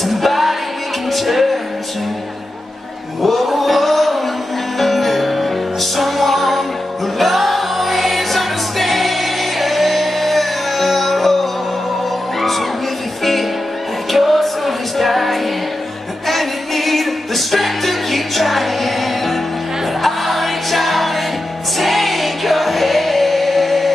Somebody we can turn